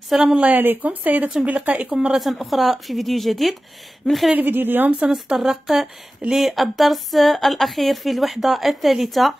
سلام الله عليكم. سعيدة بلقائكم مرة أخرى في فيديو جديد. من خلال فيديو اليوم سنتطرق للدرس الأخير في الوحدة الثالثة.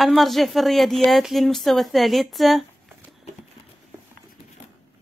المرجع في الرياضيات للمستوى الثالث.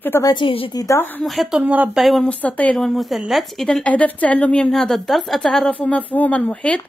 في طبعته الجديدة محيط المربع والمستطيل والمثلث. إذا الأهداف التعلمية من هذا الدرس أتعرف مفهوم المحيط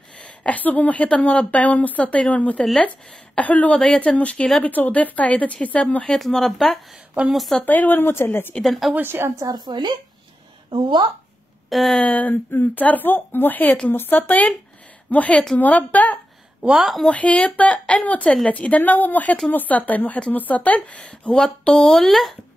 أحسب محيط المربع والمستطيل والمثلث أحل وضعية المشكلة بتوظيف قاعدة حساب محيط المربع والمستطيل والمثلث. إذا أول شيء نتعرفوا عليه هو آه نتعرفوا محيط المستطيل محيط المربع ومحيط المثلث. إذا ما هو محيط المستطيل؟ محيط المستطيل هو الطول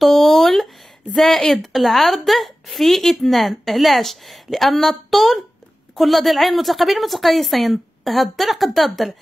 طول زائد العرض في اثنان. علاش؟ لأن الطول كل ضلعين متقابلين متقايسين. هذا الضلع قد الضلع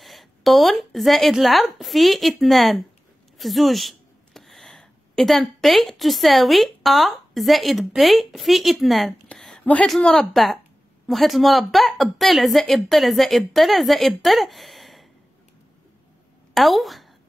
طول زائد العرض في اثنان في زوج. إذا بي تساوي ا زائد بي في اثنان. محيط المربع. محيط المربع الضلع زائد ضلع زائد ضلع زائد ضلع أو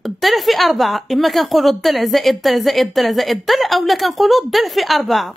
الضلع في أربعة. إما كنقولوا الضلع زائد ضلع زائد ضلع زائد ضلع أو لا كنقولوا الضلع في أربعة.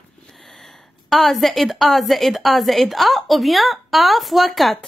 a زائد a زائد a زائد a ou bien a fois quatre.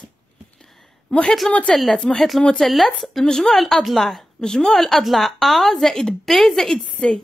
محيط المثلث. محيط المثلث المجموع الأضلاع مجموع الأضلاع a زائد b زائد c.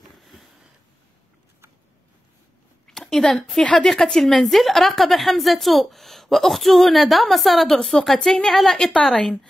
إذا في حديقة المنزل راقب حمزة وأخته ندى مسار دعسوقتين على إطارين.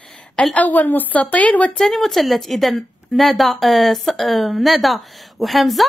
الأول مستطيل والثاني مثلث إذا ندى آه آه ندى وحمزة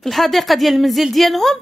في الحديقة ديال المنزل ديالهم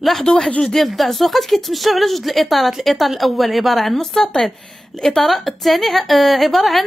لاحظوا واحد جوج ديال الدعسوقات كيتمشاو على جوج الإطارات. الإطار الأول عبارة عن مستطيل الإطار الثاني آه عبارة عن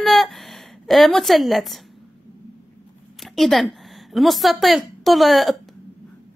آه مثلث إذا المستطيل طول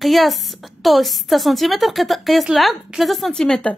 قياس الطول ستة سنتيمتر قياس العرض ثلاثة سنتيمتر.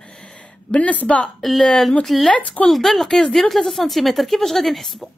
بالنسبة للمثلث كل ضلع القياس ديالو 3 سنتيمتر. كيفاش غادي نحسبوا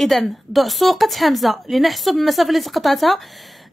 اذا دعسوقه حمزة. لنحسب المسافة التي قطعتها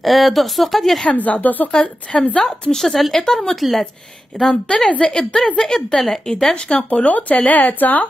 آه، دعسوقه ديال حمزة. دعسوقه حمزة تمشات على الإطار المثلث. اذا الضلع زائد ضلع زائد ضلع. اذا اش كنقولوا 3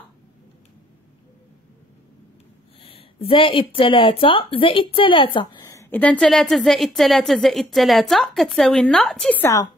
زائد 3 زائد 3 إذا 3 زائد 3 زائد 3 كتساوي لنا 9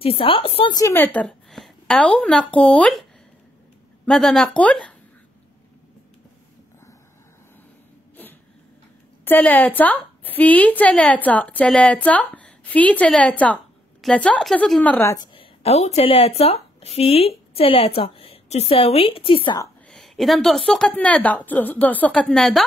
9 سنتيمتر. أو نقول ماذا نقول؟ ثلاثة في ثلاثة. ثلاثة في ثلاثة. ثلاثة ثلاثة المرات. أو ثلاثة في ثلاثة تساوي تسعة. إذا دعسوقة نادى دعسوقة نادى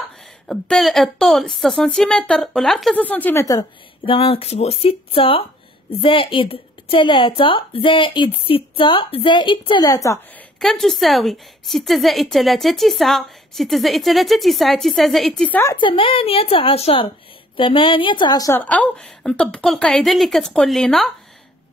الطول ستة سنتيمتر والعرض ثلاثة سنتيمتر. إذا غنكتبو ستة زائد ثلاثة زائد ستة زائد ثلاثة. كم تساوي ستة زائد ثلاثة تسعة ستة زائد ثلاثة تسعة تسعة زائد تسعة ثمانية عشر. ثمانية عشر. أو نطبقوا القاعدة اللي كتقول لنا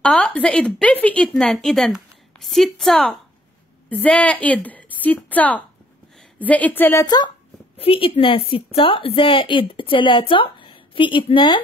أ زائد ب في اثنان. إذا ستة زائد ستة زائد ثلاثة في اثنان ستة زائد ثلاثة في اثنان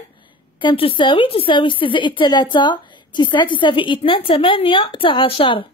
كم تساوي؟ تساوي ستة زائد ثلاثة تسعة تساوي اثنان ثمانية عشر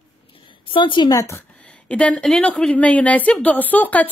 سنتيمتر. إذا لنكمل بما يناسب. دعسوقة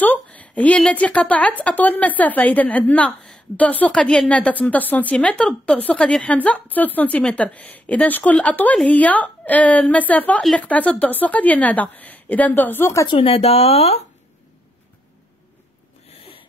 هي التي قطعت أطول المسافة إذا عندنا الدعسوقة ديال ندى 18 سنتيمتر الدعسوقة ديال حمزة 9 سنتيمتر. إذا شكون الأطول؟ هي آه، المسافة اللي قطعتها الدعسوقة ديال ندى إذا دعسوقة ندى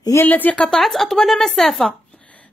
هي التي قطعت أطول مسافة.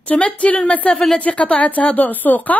تمثل المسافة التي قطعتها دعسوقة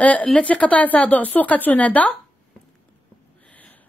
آه، التي قطعتها دعسوقة ندى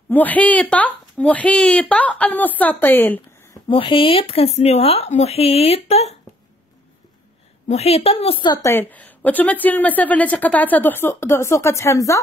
محيطة محيطة المستطيل. محيط كنسميوها محيط محيط المستطيل. وتمثل المسافة التي قطعتها دعسوقة حمزة.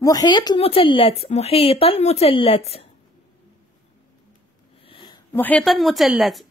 محيط المثلث محيط المثلث. محيط المثلث.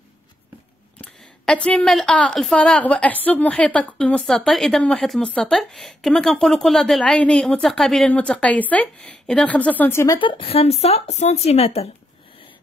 اتمم الا آه، الفراغ وأحسب محيطك المستطيل. إذا المحيط المستطيل كما كنقولوا كل ضلعين متقابلين متقيسين. إذا 5 سنتيمتر 5 سنتيمتر.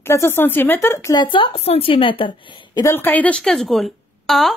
3 سنتيمتر 3 سنتيمتر. إذا القاعدة اش كتقول؟ ا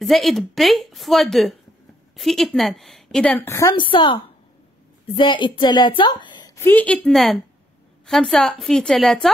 زائد بي فوا 2 في 2 إذا 5 زائد 3 في 2 5 في 3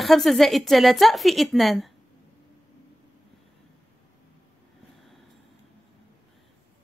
5 آه، زائد 3 في 2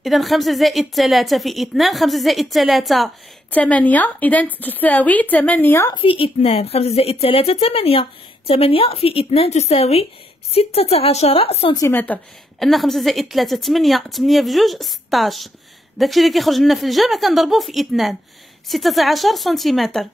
اذا خمسة زائد ثلاثة في اثنان خمسة زائد ثلاثة ثمانية. اذا تساوي ثمانية في اثنان خمسة زائد ثلاثة ثمانية. ثمانية في اثنان تساوي ستة عشر سنتيمتر. أن خمسة زائد ثلاثة ثمانية ثمانية في جوج ستاش. داكشي اللي كيخرج لنا في الجامع كنضربوه في اثنان. ستة عشر سنتيمتر.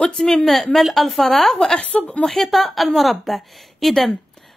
أتمم ملء الفراغ وأحسب محيط المربع. إذا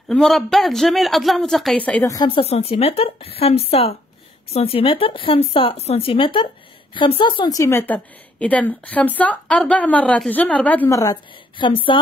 المربع جميع الأضلاع متقيسة. إذا خمسة سنتيمتر خمسة. سنتيمتر خمسة سنتيمتر خمسة سنتيمتر. إذا خمسة أربع مرات الجمع أربعة المرات. خمسة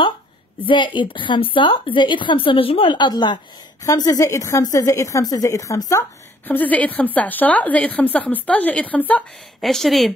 زائد خمسة زائد خمسة مجموع الأضلاع. خمسة زائد خمسة زائد خمسة زائد خمسة. خمسة زائد خمسة عشرة زائد خمسة خمسطاش زائد خمسة عشرين.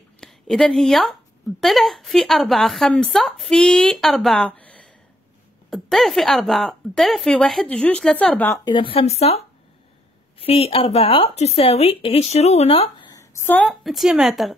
إذا هي الضلع في أربعة. خمسة في أربعة. الضلع في أربعة. الضلع في واحد جوج ثلاثة أربعة. إذا خمسة في أربعة تساوي عشرون سنتيمتر.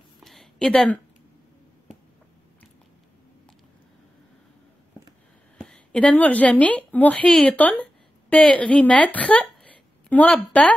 إذا إذا معجمي محيط périmètre مربع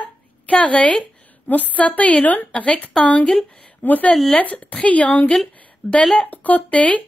carré مستطيل rectangle مثلث triangle ضلع côté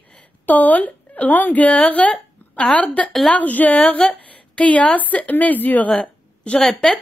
طول longueur عرض largeur قياس mesure je répète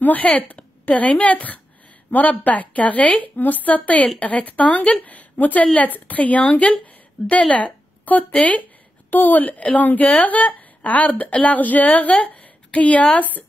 محيط périmètre مربع carré مستطيل rectangle مثلث triangle ضلع côté طول longueur عرض largeur قياس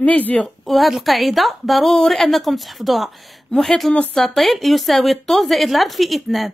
mesure. وهاد القاعدة ضروري أنكم تحفظوها. محيط المستطيل يساوي الطول زائد العرض في إثنان.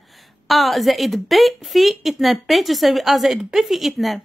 a زائد b في اثنان. P تساوي a زائد b في اثنان.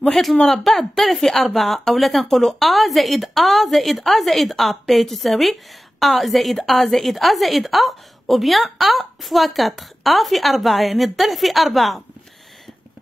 محيط المربع ضلع في أربعة. أولا كنقولو a زائد a زائد a زائد a P تساوي a زائد a زائد a زائد a ou bien a fois quatre a في أربعة. يعني الضلع في أربعة.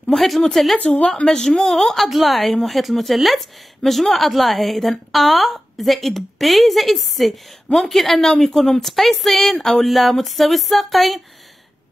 محيط المثلث هو مجموع أضلاعه محيط المثلث مجموع أضلاعه إذا a زائد b زائد c ممكن أنهم يكونوا متقيسين أو لا متساوي الساقين.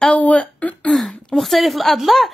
أو مختلف الأضلاع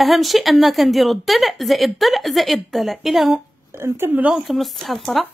أهم شيء أن كنديروا الضلع زائد الضلع زائد الضلع إلى هون نكملوا نكملوا الصفحه الأخرى.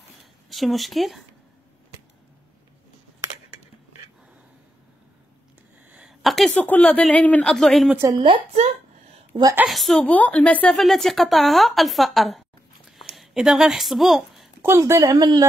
ماشي مشكل؟ اقيس كل ضلع من أضلع المثلث واحسب المسافة التي قطعها الفأر. اذا غنحسبوا كل ضلع من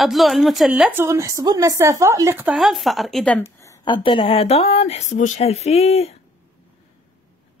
أضلع المثلث ونحسبوا المسافة اللي قطعها الفأر. اذا الضلع هذا نحسبوا شحال فيه.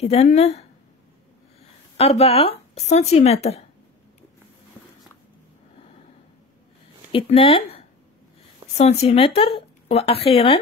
إذا أربعة سنتيمتر. اثنان سنتيمتر وأخيرا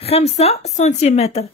خمسة سنتيمتر.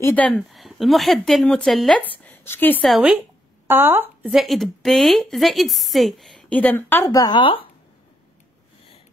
إذا المحيط ديال المثلث اش كيساوي؟ a زائد b زائد c إذا أربعة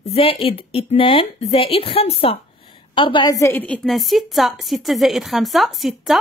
زائد اثنان زائد خمسة. أربعة زائد اثنان ستة ستة زائد خمسة ستة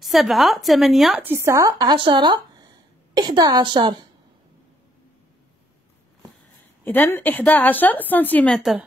سبعة ثمانية تسعة عشرة إحدى عشر. إذا إحدى عشر سنتيمتر.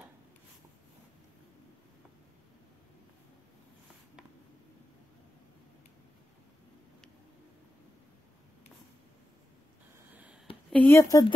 هي فهاد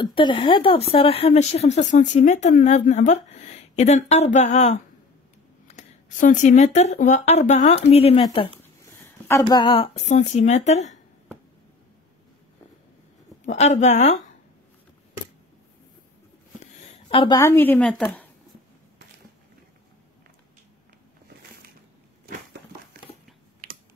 الضلع هذا بصراحة ماشي خمسة سنتيمتر نعبر. إذا أربعة سنتيمتر وأربعة مليمتر أربعة سنتيمتر وأربعة أربعة مليمتر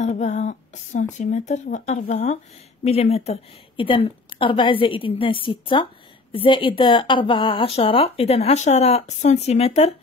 أربعة سنتيمتر وأربعة مليمتر إذا أربعة زائد اثنان ستة زائد أربعة عشرة. إذا عشرة سنتيمتر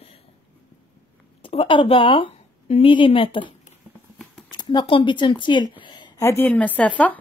وأربعة مليمتر. نقوم بتمثيل هذه المسافة.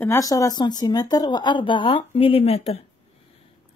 إذن عشرة سنتيمتر وأربعة مليمتر.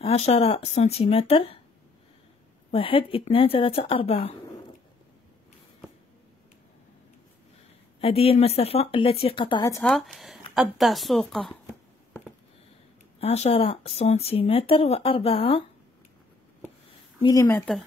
عشرة سنتيمتر. واحد اثنان ثلاثة أربعة. هذه المسافة التي قطعتها الدعسوقة عشرة سنتيمتر وأربعة مليمتر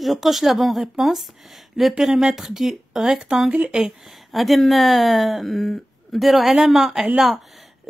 جو كوش la bonne réponse. Le périmètre du rectangle est غادي نديرو علامة على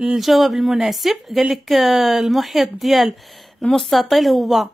الجواب المناسب قال آه، المحيط ديال المستطيل هو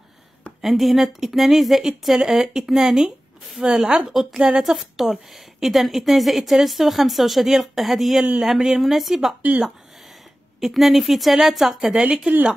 عندي هنا اثنان زائد آه، اثنان في العرض وثلاثة في الطول. اذا اثنان زائد ثلاثة تساوي خمسة واش هذه هذه هي العملية المناسبة؟ لا. اثنان في ثلاثة كذلك لا.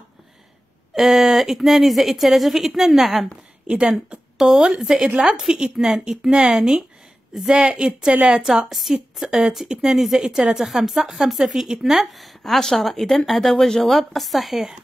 آه زائد ثلاثة في اثنان نعم. اذا الطول زائد العرض في اثنان. اثنان زائد ثلاثة ست آه اثنان زائد ثلاثة خمسة خمسة في اثنان عشرة. اذا هذا هو الجواب الصحيح.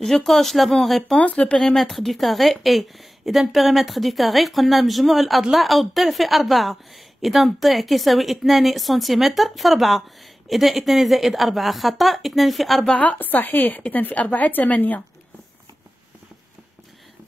Je coche la bonne réponse. Le périmètre du carré est إذا ال périmètre du carré قلنا مجموع الأضلاع أو الضلع في أربعة. إذا الضلع كيساوي اثنان سنتيمتر في أربعة. إذا اثنان زائد أربعة خطأ اثنان في أربعة صحيح اثنان في أربعة ثمانية.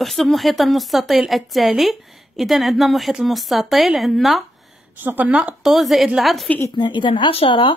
أحسب محيط المستطيل التالي. إذا عندنا محيط المستطيل عندنا شنو قلنا؟ الطول زائد العرض في اثنان. إذا عشرة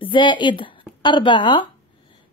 زائد أربعة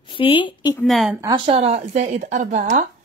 في اثنان. عشرة زائد أربعة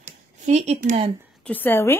في اثنان. تساوي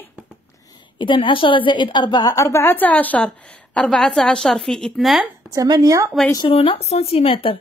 إذا عشرة زائد أربعة أربعة عشر. أربعة عشر في اثنان ثمانية وعشرون سنتيمتر.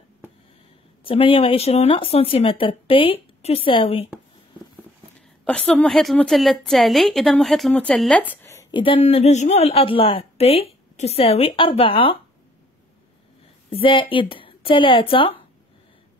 ثمانية وعشرون سنتيمتر. بي تساوي. أحسب محيط المثلث التالي. إذا محيط المثلث إذا مجموع الأضلاع بي تساوي أربعة زائد ثلاثة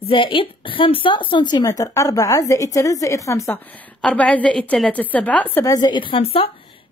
زائد خمسة سنتيمتر. أربعة زائد ثلاثة زائد خمسة. أربعة زائد ثلاثة سبعة. سبعة زائد خمسة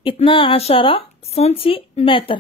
اثنا عشر سنتيمتر.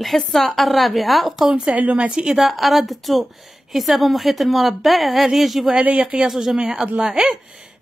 الحصة الرابعة أقوم تعلماتي. إذا أردت حساب محيط المربع هل يجب علي قياس جميع أضلاعه؟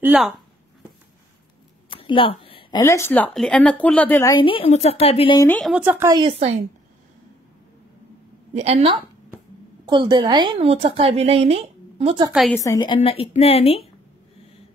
لا. لا. علاش لا؟ لأن كل ضلعين متقابلين متقايسين لأن كل ضلعين متقابلين متقايسين لأن اثنان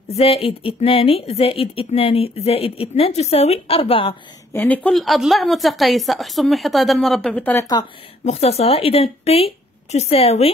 زائد اثنان زائد اثنان زائد اثنان تساوي أربعة. يعني كل أضلاع متقايسة. أحسب محيط هذا المربع بطريقة مختصرة. إذا بي تساوي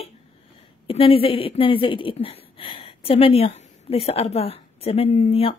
اثنان زائد اثنان زائد اثنان. ثمانية ليس أربعة. ثمانية.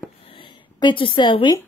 بي تساوي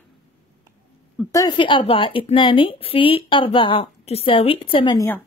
ضعف أربعة. اثنان في أربعة تساوي ثمانية.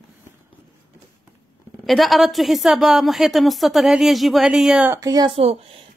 إذا أردت حساب محيط مستطيل هل يجب علي قياس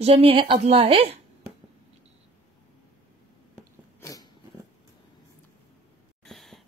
جميع أضلاعه؟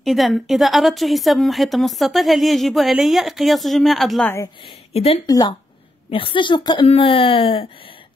إذا إذا أردت حساب محيط مستطيل هل يجب علي قياس جميع أضلاعه؟ إذا لا ما يخصنيش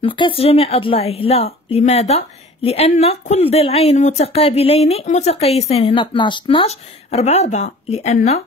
نقيس جميع أضلاعه لا لماذا؟ لأن كل ضلعين متقابلين متقيسين هنا 12 12 4 4 لأن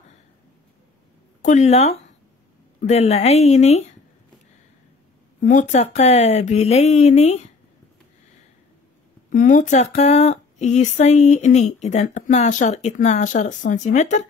كل ضلعين متقابلين متقايسين. إذا 12 12 سنتيمتر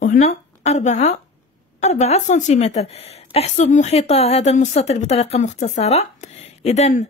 وهنا 4 4 سنتيمتر. أحسب محيط هذا المستطيل بطريقة مختصرة. إذا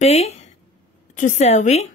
بي تساوي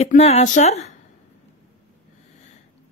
12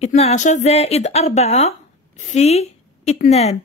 12 زائد 4 في اثنان.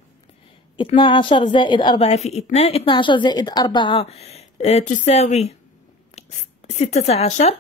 اثنا عشر زائد أربعة في اثنان اثنا عشر زائد أربعة آه، تساوي ستة عشر.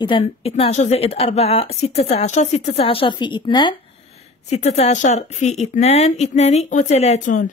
إذا عشر زائد أربعة ستة عشر ستة عشر في اثنان ستة عشر في اثنان اثنان وثلاثون.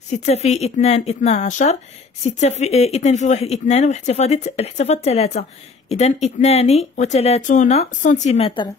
ستة في اثنان اثنا عشر ستة في آه اثنان في واحد اثنان واحتفاظت الاحتفاظ ثلاثة. إذا اثنان وثلاثون سنتيمتر.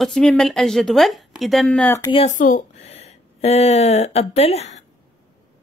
أتمم الجدول. إذا قياس الضلع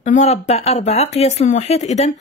المربع أربعة قياس المحيط. إذا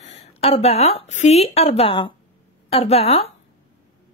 أربعة في أربعة أربعة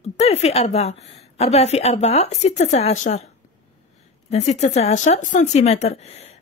الضلع في أربعة أربعة في أربعة ستة عشر. إذا ستة عشر سنتيمتر.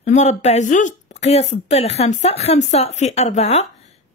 المربع زوج قياس الضلع خمسة خمسة في أربعة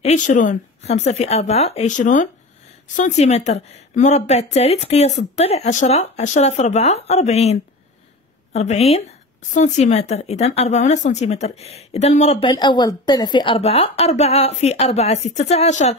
عشرون. خمسة في أربعة عشرون. سنتيمتر. المربع الثالث قياس الضلع عشرة عشرة في أربعة أربعين. أربعين سنتيمتر. إذا أربعون سنتيمتر. إذا المربع الأول الضلع في أربعة أربعة في أربعة ستة عشر.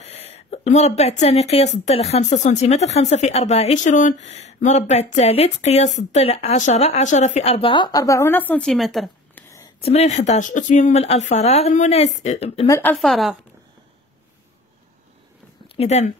المربع الثاني قياس الضلع خمسة سنتيمتر خمسة في أربعة عشرون. المربع الثالث قياس الضلع عشرة عشرة في أربعة أربعون سنتيمتر. تمرين 11 أتمم ملء الفراغ المناسب ملء الفراغ. إذا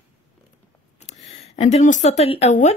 عندي المستطيل الأول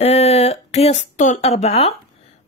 آه قياس الطول أربعة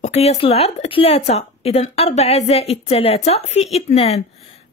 وقياس العرض ثلاثة. إذا أربعة زائد ثلاثة في اثنان.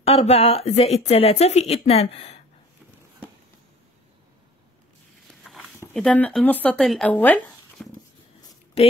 أربعة زائد ثلاثة في اثنان. إذا المستطيل الأول ب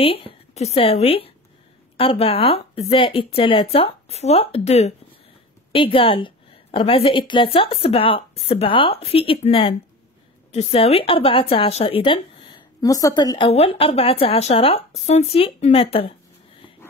تساوي أربعة زائد ثلاثة فوا دو égale أربعة زائد ثلاثة سبعة. سبعة في اثنان. تساوي أربعة عشر. إذا المستطيل الأول أربعة عشر سنتيمتر.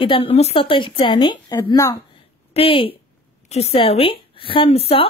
إذا المستطيل الثاني عندنا P تساوي خمسة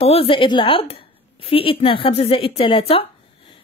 طول زائد العرض في اثنان. خمسة زائد ثلاثة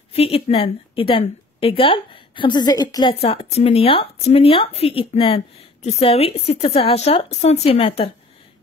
في اثنان. إذا égale خمسة زائد ثلاثة تمنية تمنية في اثنان تساوي ستة عشر سنتيمتر.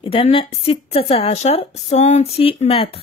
إذا ستة عشر سنتيمتر.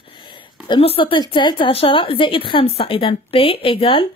المستطيل الثالث عشرة زائد خمسة. إذا P égale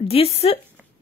dix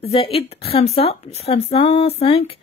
زائد خمسة خمسة cinq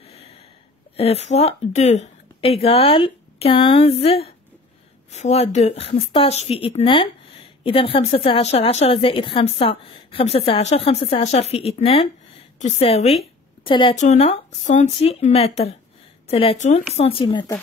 fois deux égale quinze fois deux خمسطاش في اثنان. إذا خمسة عشر عشرة زائد خمسة خمسة عشر خمسة عشر في اثنان. تساوي ثلاثون سنتيمتر. ثلاثون سنتيمتر.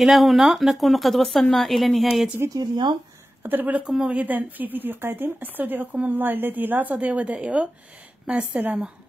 إلى هنا نكون قد وصلنا إلى نهاية فيديو اليوم. أضرب لكم موعدا في فيديو قادم. أستودعكم الله الذي لا تضيع ودائعه. مع السلامة.